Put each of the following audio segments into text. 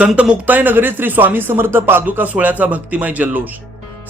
संत मुक्ताई नगरी श्री स्वामी समर्थ पादुका सोहळ्याचा भक्तिमय जल्लोष.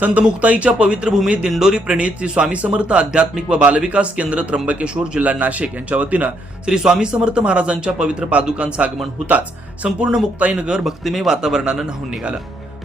संत मुक्ताईच्या पवित्र भूमीत दिंडोरी प्रणीत श्री स्वामी समर्थ आध्यात्मिक व बालविकास केंद्र त्र्यंबकेश्वर जिल्हा नाशिक यांच्या वतीनं श्री स्वामी समर्थ महाराजांच्या पवित्र पादुकांचं आगमन होताच संपूर्ण मुक्ताई नगर भक्तिमय वातावरणानं न्हावून निघालं.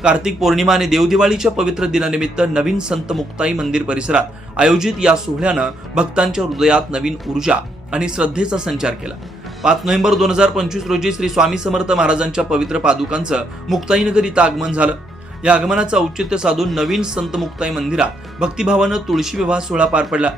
कार्तिक पौर्णिमा आणि देवदिवाळीच्या पवित्र दिनानिमित्त नवीन संत मुक्ताई मंदिर परिसरात आयोजित या सोहळ्यानं भक्तांच्या हृदयात नवीन ऊर्जा आणि श्रद्धेचा संचार केला. पाच नोव्हेंबर दोन हजार पंचवीस रोजी श्री स्वामी समर्थ महाराजांच्या पवित्र पादुकांचं मुक्ताईनगर इथं आगमन झालं. या आगमनाचं औचित्य साधून नवीन संत मुक्ताई मंदिरात भक्तिभावानं तुळशी विवाह सोहळा पार पडला.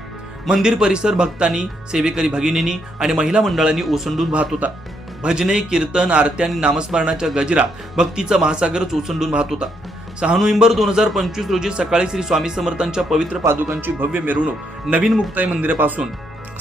मंदिर परिसर भक्तांनी सेवेकरी भगिनींनी आणि महिला मंडळांनी ओसंडून वाहत होता. भजने कीर्तन आरत्या आणि नामस्मरणाच्या गजरा भक्तीचा महासागरच ओसंडून वाहत होता. सहा नोव्हेंबर दोन हजार पंचवीस रोजी सकाळी श्री स्वामी समर्थांच्या पवित्र पादुकांची भव्य मिरवणूक नवीन मुक्ताई मंदिरापासून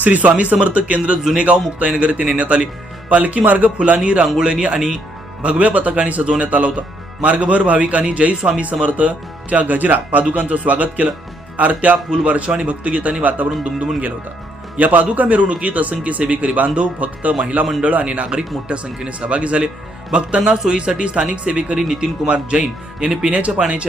श्री स्वामी समर्थ केंद्र जुनेगाव मुक्ताईनगर येथे नेण्यात आली. पालखी मार्ग फुलांनी रांगोळ्यांनी आणि भगव्या पथकाने सजवण्यात आला होता. मार्गभर भाविकांनी जय स्वामी समर्थच्या गजरा पादुकांचं स्वागत केलं. आरत्या फुल वर्षा आणि भक्तगीतांनी वातावरण दुमदुमून गेलं होतं. या पादुका मिरवणुकीत असंख्य सेवेकरी बांधव भक्त महिला मंडळ आणि नागरिक मोठ्या संख्येने सहभागी झाले. भक्तांना सोयीसाठी स्थानिक सेवेकरी नितीन कुमार जैन यांनी पिण्याच्या पाण्याची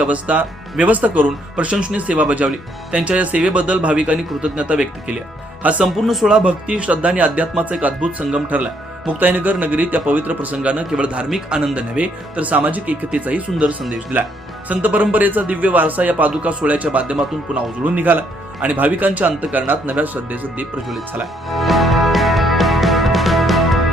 अवस्था व्यवस्था करून प्रशंसनीय सेवा बजावली. त्यांच्या या सेवेबद्दल भाविकांनी कृतज्ञता व्यक्त केली हा संपूर्ण सोहळा भक्ती श्रद्धा आणि अध्यात्माचा एक अद्भुत संगम ठरला मुक्ताईनगर नगरीत या पवित्र प्रसंगानं केवळ धार्मिक आनंद नव्हे तर सामाजिक एकतेचाही सुंदर संदेश दिला संत परंपरेचा दिव्य वारसा या पादुका सोहळ्याच्या माध्यमातून पुन्हा उजळून निघाला. आणि भाविकांच्या अंतकरणात नव्या श्रद्धेचा दीप प्रज्वलित झालाय.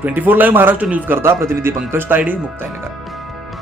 Twenty four live Maharashtra news करता प्रतिनिधी पंकज तायडे मुक्ताईनगर